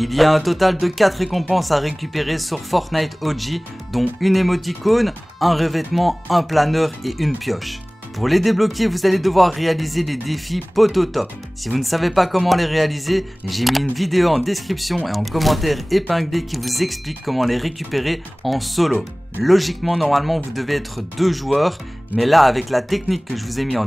Il y a un total de 4 récompenses à récupérer sur Fortnite OG, dont une émoticône, un revêtement, un planeur et une pioche. Pour les débloquer, vous allez devoir réaliser les défis Pototop. Si vous ne savez pas comment les réaliser, j'ai mis une vidéo en description et en commentaire épinglé qui vous explique comment les récupérer en solo. Logiquement, normalement, vous devez être deux joueurs, mais là, avec la technique que je vous ai mis en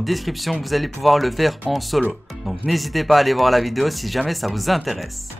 description, vous allez pouvoir le faire en solo. Donc n'hésitez pas à aller voir la vidéo si jamais ça vous intéresse.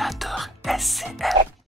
Créateur SCL.